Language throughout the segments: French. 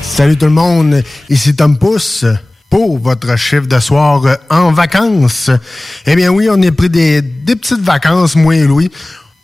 Salut tout le monde, ici Tom Pousse pour votre chiffre de soir en vacances. Eh bien oui, on est pris des, des petites vacances, moi et Louis.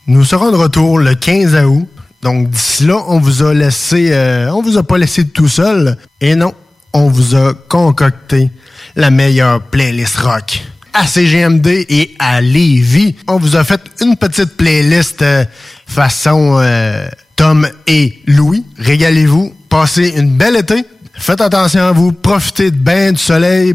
Nous serons de retour le 15 août. Donc d'ici là, on vous a laissé, euh, on vous a pas laissé tout seul. Et non, on vous a concocté la meilleure playlist rock à CGMD et à Lévis. On vous a fait une petite playlist euh, façon euh, Tom et Louis. Régalez-vous, passez une belle été. Faites attention à vous, profitez de bain du soleil,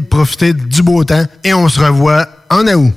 profitez du beau temps et on se revoit en août.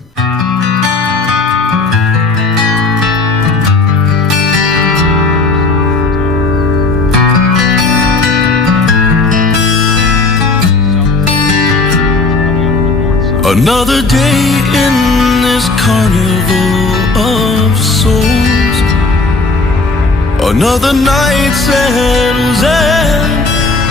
Another night settles in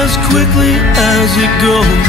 as quickly as it goes.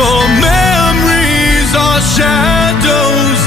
The memories are shadows,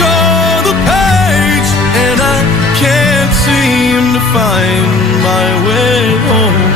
on the page, and I can't seem to find my way home.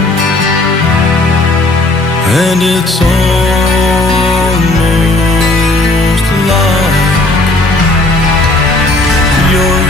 And it's almost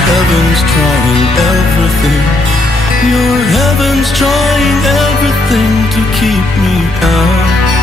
heaven's trying everything. Your heaven's trying everything to keep me out.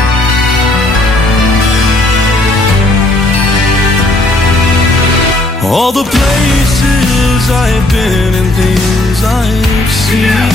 All the places I've been and things I've seen.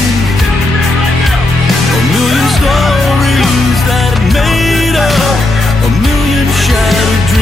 A million stories that made up a million shattered dreams.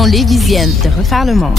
façon lévisienne de refaire le monde.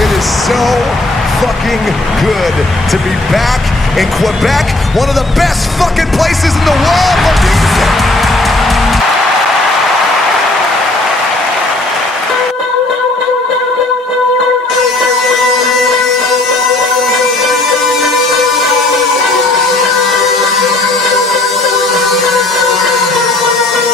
It is so fucking good to be.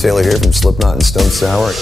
Taylor here from Slipknot and Stone Sour.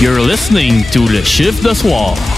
You're listening to Le Chiffre de Soir.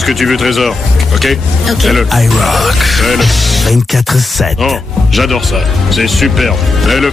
Ce que tu veux, Trésor. OK? OK. Fais-le. iRock. Fais-le. 24-7. Oh, j'adore ça. C'est superbe. Fais-le.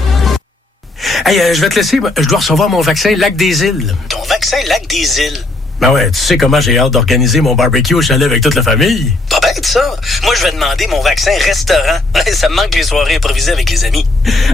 Hey, euh, je vais te laisser. Je dois recevoir mon vaccin Lac des Îles. Ton vaccin Lac des Îles? Ben ouais, tu sais comment j'ai hâte d'organiser mon barbecue au chalet avec toute la famille. Pas bête, ça. Moi, je vais demander mon vaccin restaurant. ça me manque les soirées improvisées avec les amis.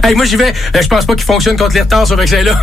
Hey, moi j'y vais. Euh, Je pense pas qu'il fonctionne contre les retards, ce vaccin-là.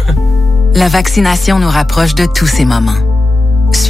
La vaccination nous rapproche de tous ces moments.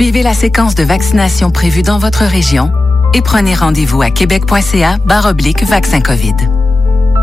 Suivez la séquence de vaccination prévue dans votre région et prenez rendez-vous à québec.ca oblique vaccin COVID.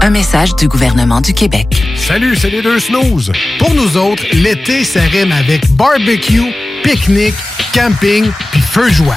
Un message du gouvernement du Québec. Salut, c'est les deux snooze. Pour nous autres, l'été, ça avec barbecue, pique-nique, camping, puis feu joie.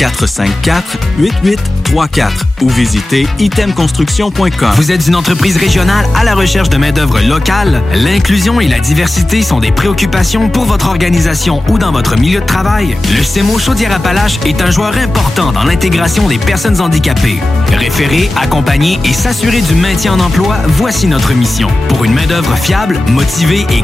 454-8834 ou visitez itemconstruction.com. Vous êtes une entreprise régionale à la recherche de main-d'œuvre locale? L'inclusion et la diversité sont des préoccupations pour votre organisation ou dans votre milieu de travail? Le CEMO Chaudière-Appalaches est un joueur important dans l'intégration des personnes handicapées. Référer, accompagner et s'assurer du maintien en emploi, voici notre mission. Pour une main-d'œuvre fiable, motivée et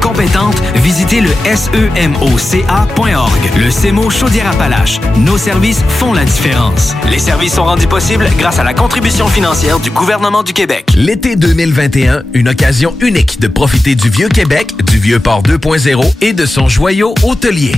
compétente, visitez le semoca.org. Le CEMO Chaudière-Appalaches. Nos services font la différence. Les services sont rendus possibles grâce à la contribution financière du gouvernement du Québec. L'été 2021, une occasion unique de profiter du Vieux Québec, du Vieux Port 2.0 et de son joyau hôtelier.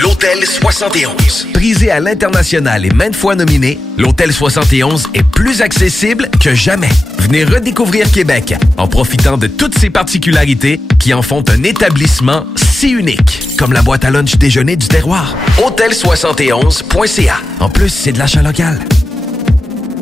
L'Hôtel 71. Prisé à l'international et maintes fois nominé, l'Hôtel 71 est plus accessible que jamais. Venez redécouvrir Québec en profitant de toutes ses particularités qui en font un établissement si unique, comme la boîte à lunch déjeuner du terroir. Hôtel71.ca. En plus, c'est de l'achat local.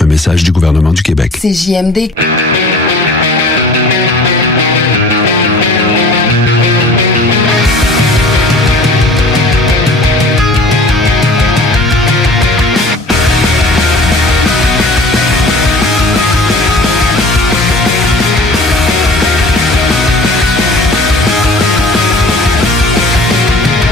Un message du gouvernement du Québec. C'est JMD.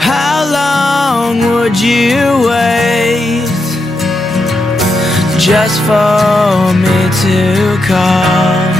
How long would you just for me to call?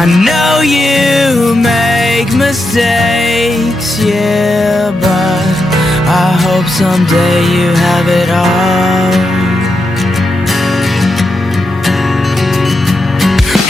I know you make mistakes, yeah, but I hope someday you have it all.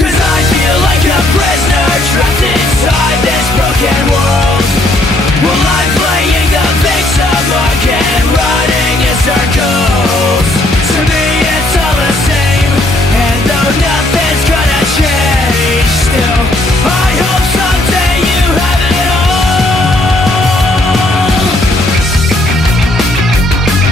Cause I feel like a prisoner trapped inside this broken world. Well, I'm playing the victim again,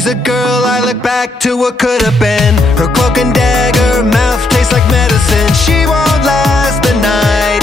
She's a girl I look back to what could have been. Her cloak and dagger mouth tastes like medicine. She won't last the night.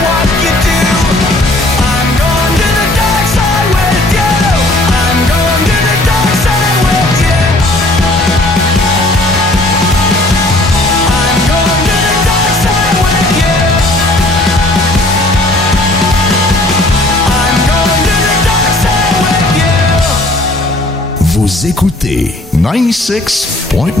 96.9,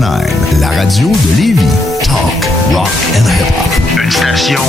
la radio de Lévis. Talk, rock and hip-hop. Une station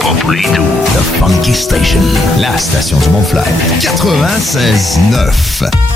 pas pour les. The Funky Station, la station du Mont-Flair. 96.9.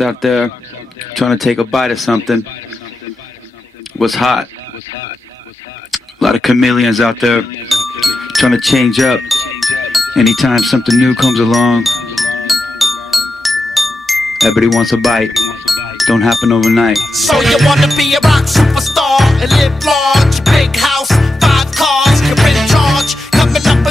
out there trying to take a bite of something. was hot? A lot of chameleons out there trying to change up anytime something new comes along. Everybody wants a bite. Don't happen overnight. So you wanna be a rock superstar and live large, big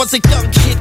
was a young kid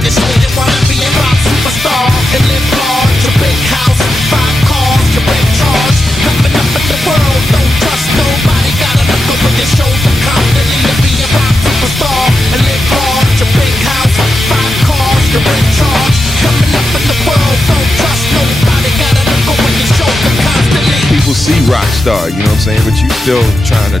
I'm saying? But you still trying to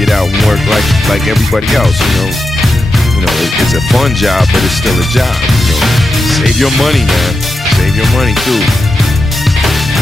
get out and work like like everybody else, you know. You know, it, it's a fun job, but it's still a job. You know, save your money, man. Save your money too.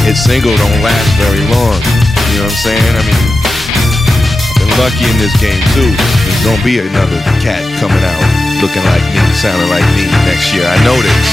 It's single don't last very long. You know what I'm saying? I mean, I've been lucky in this game too. There's gonna be another cat coming out looking like me, sounding like me next year. I know this.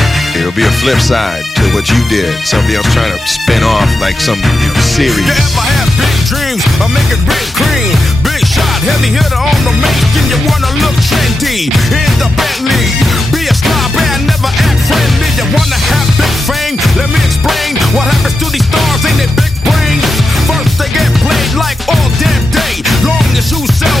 It'll be a flip side what you did. Somebody else trying to spin off like some you know, series. You ever have big dreams of making big cream? Big shot, heavy hitter on the make, and you wanna look trendy in the Bentley. Be a star band, never act friendly. You wanna have big fame? Let me explain what happens to these stars in their big brains. First they get played like all damn day. Long as you sell,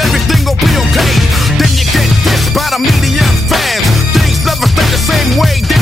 everything will be okay. Then you get dissed by the media fans. Things never stay the same way they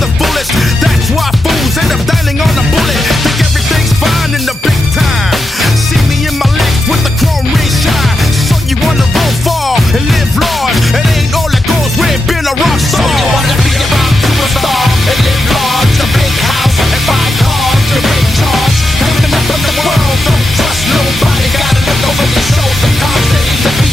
the fullest.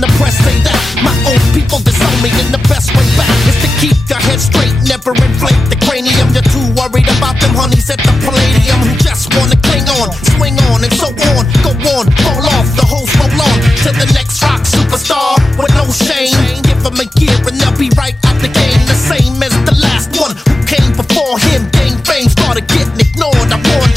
The press say that my own people disown me, and the best way back is to keep your head straight, never inflate the cranium. You're too worried about them honeys at the Palladium who just wanna cling on, swing on, and so on, go on, fall off. The hoes roll on to the next rock superstar with no shame. Give them a year and they'll be right out the game, the same as the last one who came before him. Gained fame, started getting ignored. I warned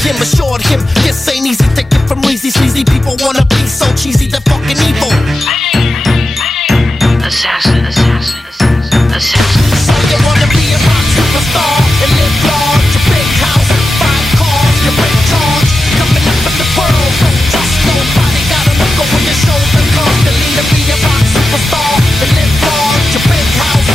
him, assured him this ain't easy. Take it from easy, sleazy people wanna be so cheesy, they're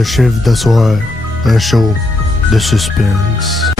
Le chiffre de soir, un show de suspense.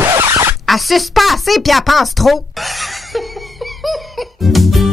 Pas assez puis elle pense trop.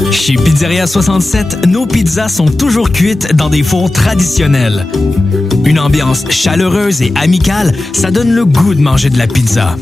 Chez Pizzeria 67, nos pizzas sont toujours cuites dans des fours traditionnels. Une ambiance chaleureuse et amicale, ça donne le goût de manger de la pizza.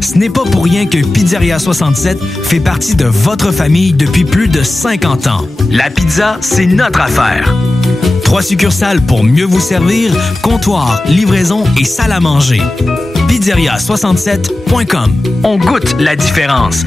Ce n'est pas pour rien que Pizzeria 67 fait partie de votre famille depuis plus de 50 ans. La pizza, c'est notre affaire. Trois succursales pour mieux vous servir, comptoir, livraison et salle à manger. Pizzeria67.com. On goûte la différence.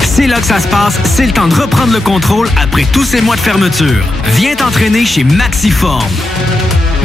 C'est là que ça se passe, c'est le temps de reprendre le contrôle après tous ces mois de fermeture. Viens t'entraîner chez Maxiform.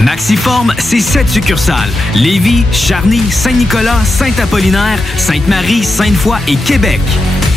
Maxiform, c'est sept succursales. Lévis, Charny, Saint-Nicolas, Saint-Apollinaire, Sainte-Marie, Sainte-Foy et Québec.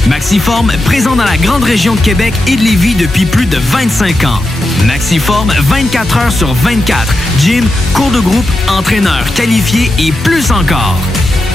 Maxiform, présent dans la grande région de Québec et de Lévis depuis plus de 25 ans. Maxiform, 24 heures sur 24. Gym, cours de groupe, entraîneur qualifié et plus encore.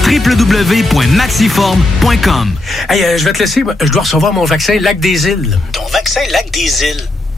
www.maxiform.com Hey, euh, je vais te laisser. Je dois recevoir mon vaccin Lac des Îles. Ton vaccin Lac des Îles.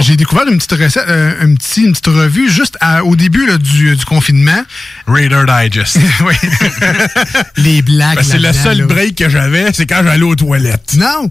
J'ai découvert une petite recette, euh, un petit, une petite revue juste à- au début là, du, du confinement. Raider Digest. oui. Les blagues. Ben, c'est le seul là. break que j'avais, c'est quand j'allais aux toilettes. Non!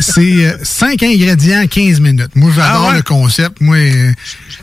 C'est 5 ingrédients, 15 minutes. Moi, j'adore Ah ouais? le concept. Moi,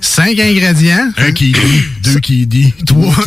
5 ingrédients. Un qui dit, deux qui dit, Trois.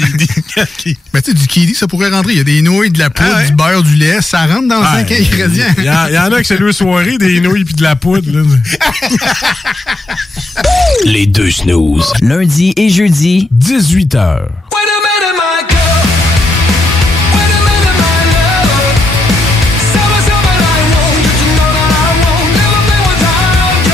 Ben, tu sais, du kiwi, ça pourrait rentrer. Il y a des nouilles, de la poudre, Ah ouais? du beurre, du lait. Ça rentre dans 5 ingrédients. Il y, en- il y en a que c'est deux soirées, des nouilles puis de la poudre. là. Les deux snooze. Lundi et jeudi, 18h.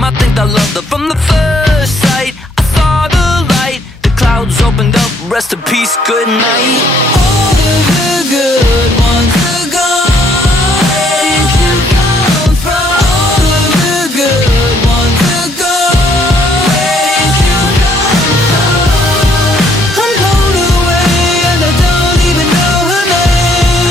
Damn, I think I loved her from the first sight. I saw the light, the clouds opened up. Rest in peace, good night. All of the good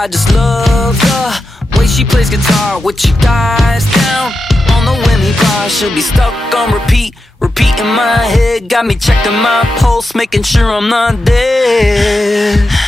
I just love the way she plays guitar. with she dies down on the whammy bar, she'll be stuck on repeat. Repeat in my head, got me checking my pulse, making sure I'm not dead.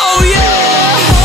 Oh yeah,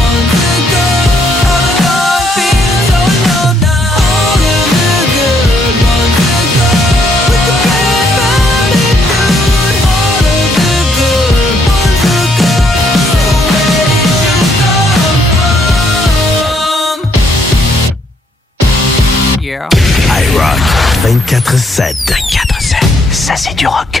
24-7. 24-7. Ça, c'est du rock.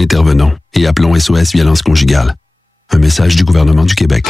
intervenons et appelons SOS Violence Conjugale. Un message du gouvernement du Québec.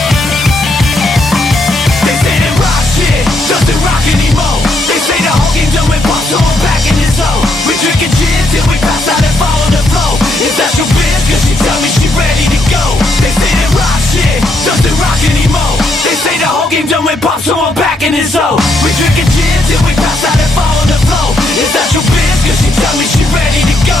So I'm back in his zone. We drinking gin till we pass out and fall on the floor. Is that your bitch? Cause she tell me she ready to go.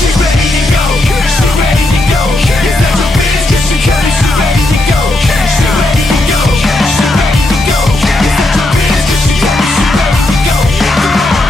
She ready to go. She ready to go. Is that your bitch? Cause she tell me she ready to go. She ready to go. She ready to go. Is that your bitch? Cause she tell me she ready to go.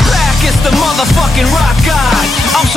Black is the motherfucking rock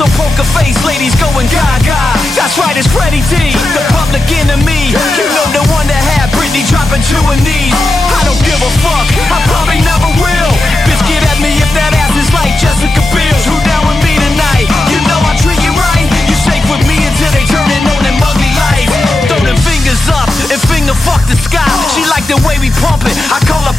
so poker face, ladies going gaga. That's right, it's Freddie T, the public enemy. You know the one that had Britney dropping to her knees. I don't give a fuck, I probably never will. Bitch, get at me if that ass is like Jessica Biel's. Who down with me tonight? You know I treat you right. You safe with me until they turn it on them ugly lights. Throw them fingers up finger fuck the sky. She like the way we pump it. I call her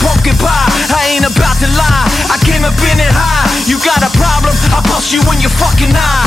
pumpkin pie. I ain't about to lie. I came up in it high. You got a problem? I bust you in your fucking eye.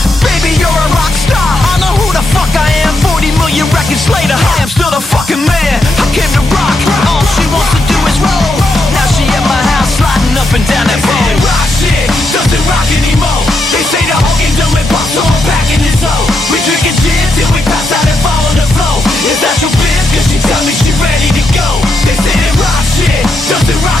Baby, you're a rock star. I know who the fuck I am. 40 million records later, I am still the fucking man. I came to rock. All she wants to do is roll. Now she at my house sliding up and down that pole. rock shit doesn't rock anymore. They say the whole done with pop, so I'm back in his zone. We drinking gin till we pass out and fall on the floor. Is that your bitch? Cause she tell me she ready to go. They say that rock shit doesn't rock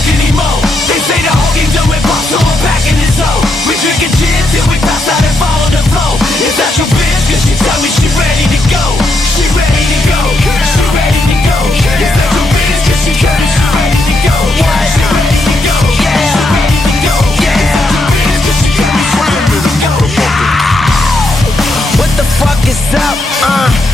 anymore. They say the whole game done with pop, so I'm back in his zone. We drinking gin till we pass out and follow the flow Is that your bitch? Cause she tell me she ready to go. She ready to go.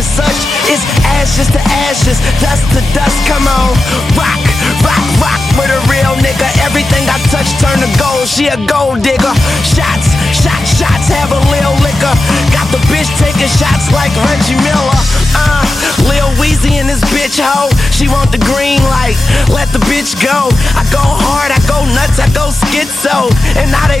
And such and. It's ashes to ashes, dust to dust. Come on, rock, rock, rock with a real nigga. Everything I touch turn to gold. She a gold digger. Shots, shots, shots. Have a lil liquor. Got the bitch taking shots like Reggie Miller. Uh, Lil Weezy in this bitch hoe. She want the green light. Let the bitch go. I go hard, I go nuts, I go schizo. And now they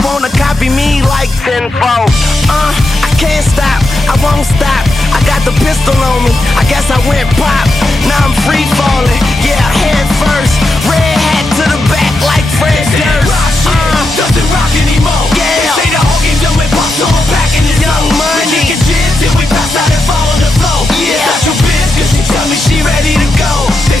wanna copy me like tenfold. Uh, I can't stop, I won't stop. Got the pistol on me. I guess I went pop. Now I'm free falling. Yeah, head first. Red hat to the back like Fred They say that Durst. Uh, doesn't rock anymore. Yeah. They say the whole game done with pop, so I'm back in his Young. Money. We drinking gin till we pass out and fall on the floor. Yeah. Is that your bitch? Cause she tell me she ready to go. They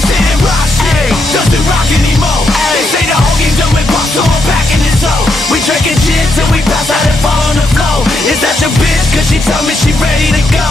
say that rock shit doesn't rock anymore. They say the whole till we pop someone back in his hole We drinking gin till we pass out and fall on the floor. Is that your bitch? Cause she told me she ready to go.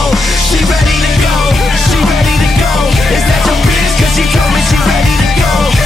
She ready to go, she ready to go. Is that your bitch? Cause she told me she ready to go.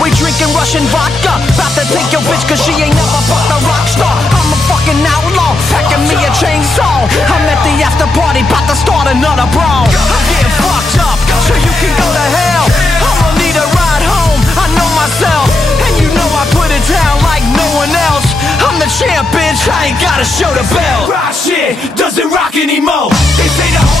We drinking Russian vodka. About to take your bitch cause she ain't never fucked a rock star. I'm a fucking outlaw, packing me a chainsaw. I'm at the after party, about to start another brawl. I'm getting fucked up, so you can go to hell. I'ma need a ride home, I know myself. And you know I put it down like no one else. I'm the champ, bitch, I ain't gotta show the bell. Rock shit doesn't rock anymore. They say the whole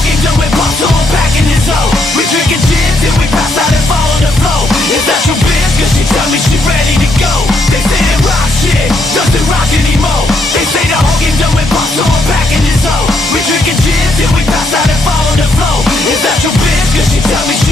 game done with pop, so I'm packing this hoe. We drinking gin till we pass out and fall on the floor. Is that your bitch? Cause she tell me she ready to go They say that rock shit doesn't rock anymore They say the whole game done with pop, so I'm back in this hoe We drinking gin till we pass out and fall on the floor Is that your bitch? Cause she tell me she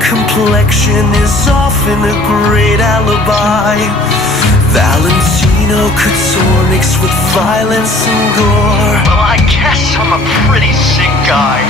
complexion is often a great alibi. Valentino couture mixed with violence and gore. Well, I guess I'm a pretty sick guy.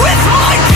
With my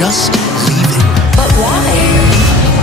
just leaving. But why?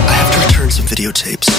I have to return some videotapes.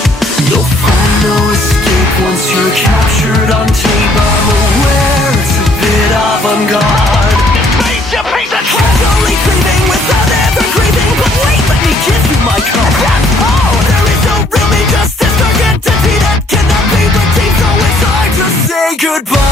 You'll find no escape once you're captured on tape. I'm aware it's a bit avant-garde. Piece of piece of Casually cleaving without ever grieving. But wait, let me give you my card. That's all. There is no real me justice or entity that cannot be redeemed. So it's hard to say goodbye.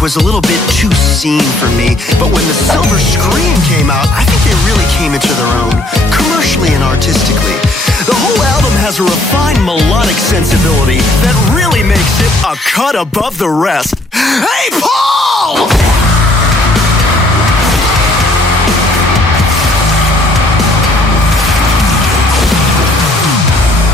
Was a little bit too seen for me, but when the silver screen came out, I think they really came into their own, commercially and artistically. The whole album has a refined melodic sensibility that really makes it a cut above the rest. Hey, Paul!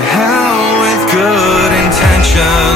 Hell with good intentions.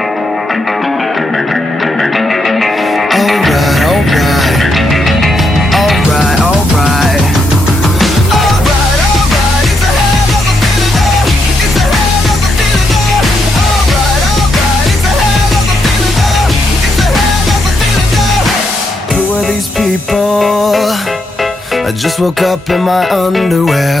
Woke up in my underwear.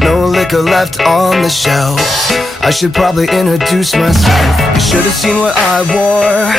No liquor left on the shelf. I should probably introduce myself. You should have seen what I wore.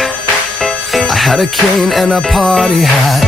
I had a cane and a party hat.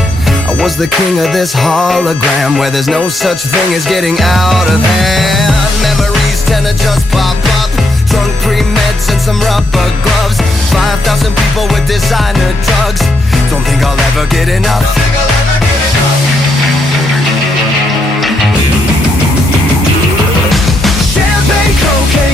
I was the king of this hologram where there's no such thing as getting out of hand. Memories tend to just pop up. Drunk pre-meds and some rubber gloves. 5,000 people with designer drugs. Don't think I'll ever get enough.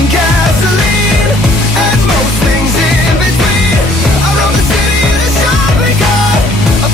Gasoline, and most things in between. I the city in a shopping cart, a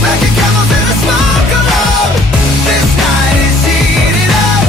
a smoke alarm. This night is up.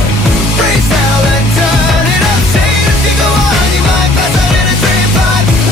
Raise hell and turn it up. Say if you go on, you might pass out in a.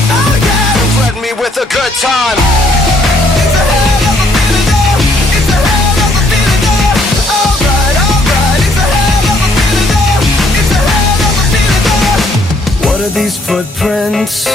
Oh yeah, me with a good time. These footprints?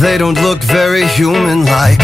They don't look very human like.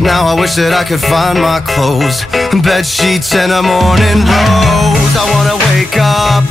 Now I wish that I could find my clothes, bed sheets, and a morning rose. I wanna wake up.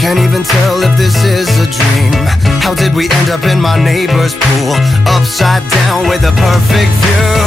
Can't even tell if this is a dream. How did we end up in my neighbor's pool? Upside down with a perfect view.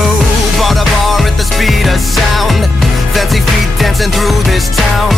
Bought a bar at the speed of sound. Fancy feet dancing through this town.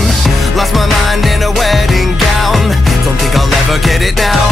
Lost my mind in a wedding gown. Don't think I'll ever get it now.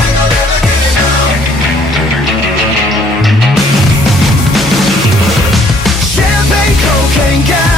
Champagne, cocaine, gasoline,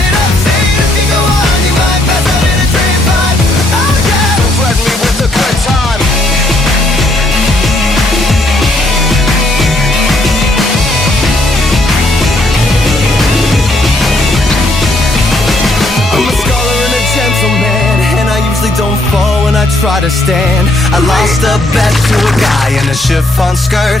I try to stand. I lost a bet to a guy in a chiffon skirt,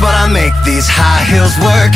but I make these high heels work.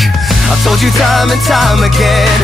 I've told you time and time again.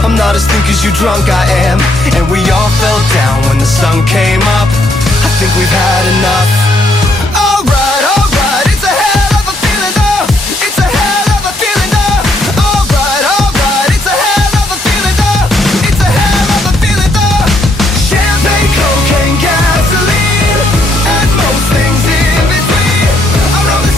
I'm not as thick as you drunk I am And we all fell down when the sun came up I think we've had enough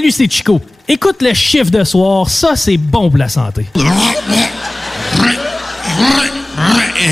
Salut, c'est Chico. Écoute le chiffre de soir, ça c'est bon pour la santé.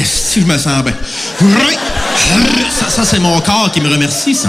Si je me sens bien? Ça, ça, c'est mon corps qui me remercie. ça.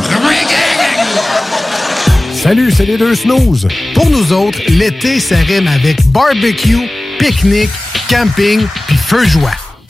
Salut, c'est les deux snooze. Pour nous autres, l'été, ça rime avec barbecue, pique-nique, camping, puis feu de joie.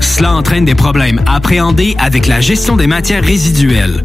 Cela entraîne des problèmes appréhendés avec la gestion des matières résiduelles.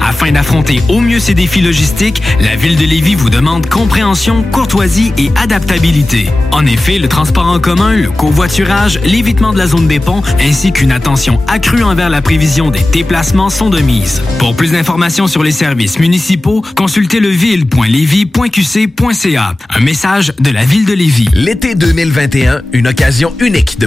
Afin d'affronter au mieux ces défis logistiques, la ville de Lévis vous demande compréhension, courtoisie et adaptabilité. En effet, le transport en commun, le covoiturage, l'évitement de la zone des ponts ainsi qu'une attention accrue envers la prévision des déplacements sont de mise. Pour plus d'informations sur les services municipaux, consultez leville.levy.qc.ca. Un message de la ville de Lévis. L'été 2021, une occasion unique de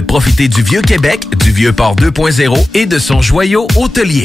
profiter du vieux Québec, du vieux port 2.0 et de son joyau hôtelier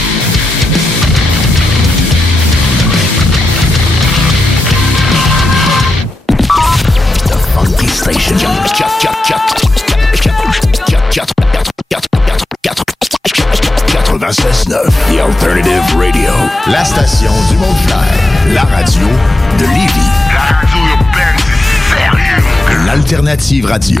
Sérieux. L'Alternative Radio.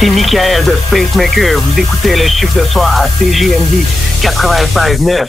Ici Michael de Spacemaker. Vous écoutez le chiffre de soir à CJMD 96.9.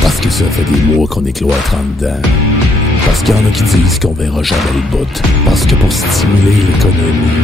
Parce que ça fait des mois qu'on est cloître en dedans. Parce qu'il y en a qui disent qu'on verra jamais le bout. Parce que pour stimuler l'économie,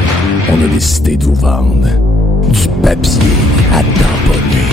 on a décidé de vous vendre du papier à tamponner.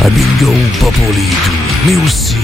Un bingo pas pour les doux, mais aussi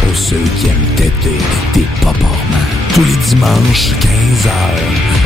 pour ceux qui aiment têter des paparmans. Tous les dimanches, 15h,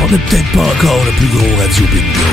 on n'est peut-être pas encore le plus gros radio bingo.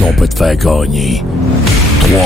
Mais on peut te faire gagner 3000,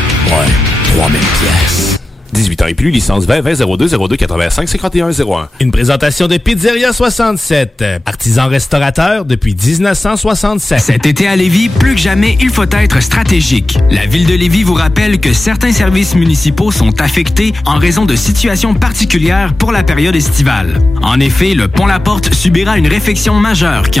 ouais, 3000 pièces. 18 ans et plus, licence 20 20 02 02 85 51 01. Une présentation de Pizzeria 67, artisan restaurateur depuis 1967. Cet été à Lévis, plus que jamais, il faut être stratégique. La ville de Lévis vous rappelle que certains services municipaux sont affectés en raison de situations particulières pour la période estivale. En effet, le pont La Porte subira une réfection majeure qui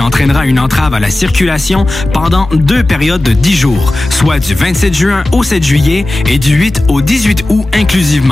entraînera une entrave à la circulation pendant deux périodes de 10 jours, soit du 27 juin au 7 juillet et du 8 au 18 août inclusivement.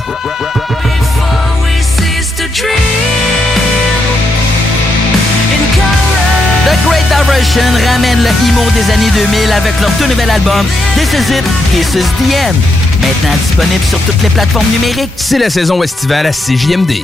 The Great Diversion ramène le emo des années 2000 avec leur tout nouvel album This Is It, This Is The End. Maintenant disponible sur toutes les plateformes numériques. C'est la saison estivale à CJMD.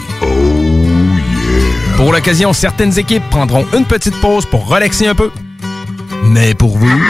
Pour l'occasion, certaines équipes prendront une petite pause pour relaxer un peu. Mais pour vous...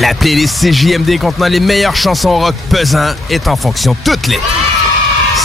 La playlist CJMD contenant les meilleures chansons rock pesant est en fonction toute l'été.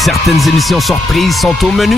Certaines émissions surprises sont au menu.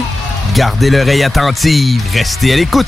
Gardez l'oreille attentive, restez à l'écoute.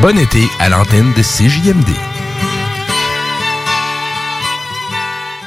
Bon été à l'antenne de CJMD.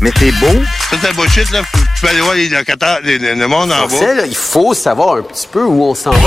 mais c'est beau. Ça, c'est de bullshit, là. Tu peux aller voir les locataires, le monde en bas. Français, là, il faut savoir un petit peu où on s'en va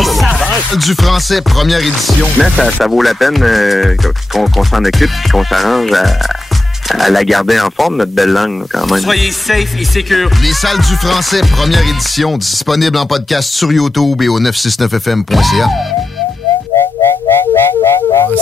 dans. Du français, première édition. Mais ça, ça vaut la peine euh, qu'on qu'on s'en occupe et qu'on s'arrange à, à la garder en forme, notre belle langue, quand même. Soyez safe et secure. Les salles du français, première édition, disponible en podcast sur YouTube et au 969fm.ca.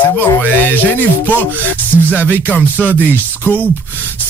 C'est bon, euh, gênez-vous pas si vous avez comme ça des scoops,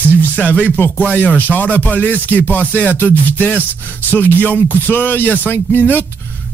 si vous savez pourquoi il y a un char de police qui est passé à toute vitesse sur Guillaume Couture il y a cinq minutes.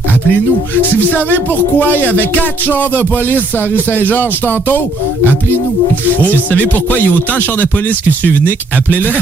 Appelez-nous. Si vous savez pourquoi il y avait quatre chars de police à rue Saint-Georges tantôt, appelez-nous. Si vous savez pourquoi il y a autant de chars de police que Suivnik, appelez-le.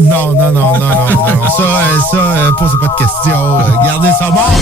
Non, non, non, non, non, non. Ça, euh, ça, euh, posez pas de questions. Gardez ça mort.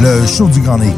Le show du Grand Nick,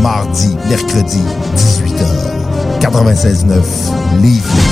mardi, mercredi, 18h. 96.9, Lévis, CJMD.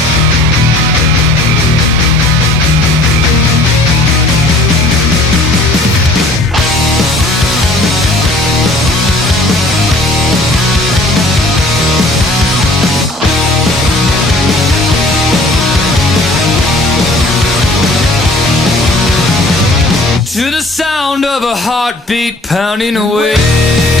Of a heartbeat pounding away.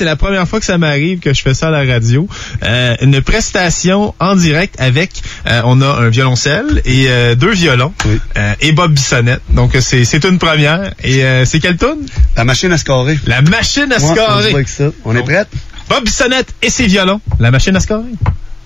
C'est la première fois que ça m'arrive que je fais ça à la radio. Euh, une prestation en direct avec, euh, on a un violoncelle et euh, deux violons euh, et Bob Bissonnette. Donc, c'est c'est une première. Et c'est quelle tune? La machine à scorer. La machine à Ouais, on scorer. ça. On est prête? Bob Bissonnette et ses violons. La machine à scorer.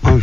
Tous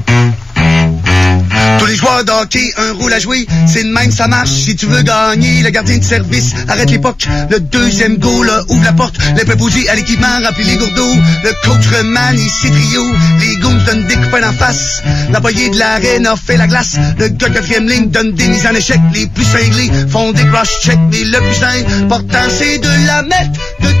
d'hockey, un rôle à jouer, c'est de même ça marche. Si tu veux gagner, le gardien de service arrête l'époque. Le deuxième goal là, ouvre la porte. Les préposés à l'équipement remplit les gourdeaux. Le coach remanie ses trios. Les goons donnent des coups en face. L'employé de l'arène a fait la glace. Le gars quatrième ligne donne des mises en échec. Les plus cinglés font des cross-checks. Mais le plus important, c'est de la mettre dedans.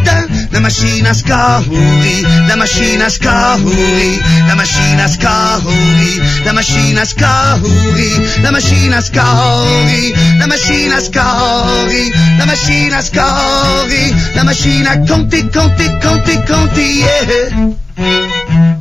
La machine à scorer, la machine à scorer, la machine à scorer, la machine à scorer, la machine à scorer, la machine à scorer, la machine à scorer, la machine à compter, compter, compter, compter, yeah.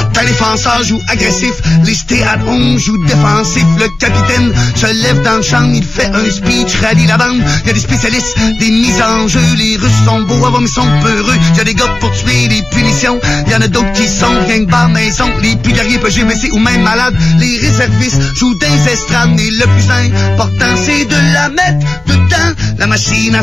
Certains défenseurs jouent agressif, les stéatons jouent défensif. Le capitaine se lève dans le champ, il fait un speech, rallie la bande. Il y a des spécialistes, des mises en jeu. Les Russes sont beaux à voir, mais sont peureux. Il y a des gars pour tuer, des punitions. Il y en a d'autres qui sont rien que bas maison. Les plus guerriers peuvent GBC ou même malades. Les réservistes jouent des estrades, mais le plus important, c'est de la mettre dedans. La machine à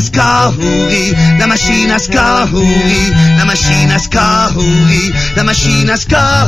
scorer, la machine à scorer, la machine à scorer, la machine à scorer,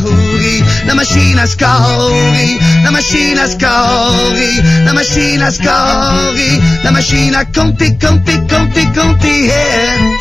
la machine à scorer, la machine à scorer, la machine à scorer, la machine à compter, compter, compter, compter. yeah.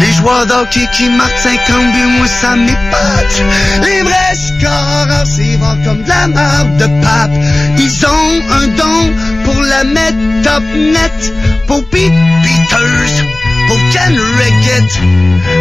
Les joueurs d'hockey qui marquent 50 buts, moi ça m'épate. Les vrais scoreurs, c'est voir comme de la marde de pape. Ils ont un don pour la mettre top net. Pour Pete Peters, pour Ken.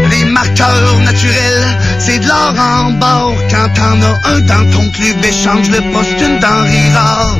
Les marqueurs naturels, c'est de l'or en bord. Quand t'en as un dans ton club, échange le poste une denrée rare.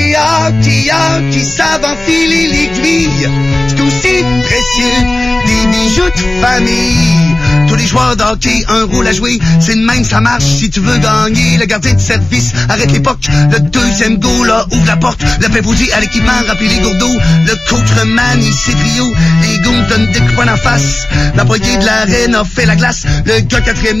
Hockeyeurs qui savent enfiler l'aiguille, c'est aussi précieux des bijoux de famille. Tous les joueurs d'hockey, un rôle à jouer, c'est de même ça marche. Si tu veux gagner. Le gardien de service arrête l'époque, le deuxième goal là, ouvre la porte, le préposé à l'équipement remplit les gourdeaux, le coach remanie ses trios, les goons donnent des coups en face, l'employé de l'arène a fait la glace, le gars quatrième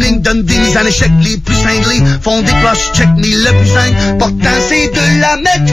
ligne donne des mises en échec, les plus cinglés font des cross-checks, mais le plus important c'est de la mettre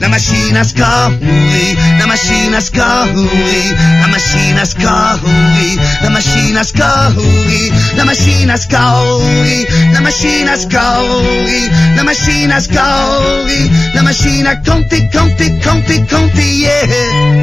la machine à scorer, la machine à scorer, la machine à scorer, la machine à scorer, la machine à scorer, la machine à scorer, la machine à scorer, la machine à compter, compter, compter, compter, yeah.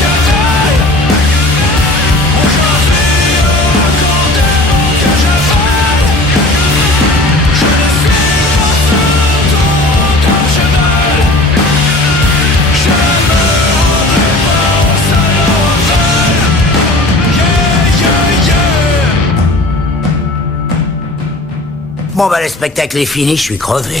Spectacle est fini, je suis crevé.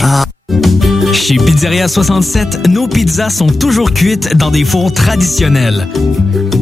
Chez Pizzeria 67, nos pizzas sont toujours cuites dans des fours traditionnels.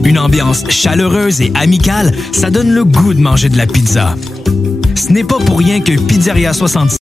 Une ambiance chaleureuse et amicale, ça donne le goût de manger de la pizza. Ce n'est pas pour rien que Pizzeria 67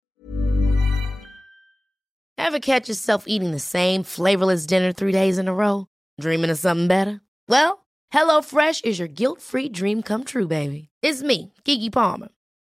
Ever catch yourself eating the same flavorless dinner three days in a row? Dreaming of something better? Well, HelloFresh is your guilt-free dream come true, baby. It's me, Kiki Palmer.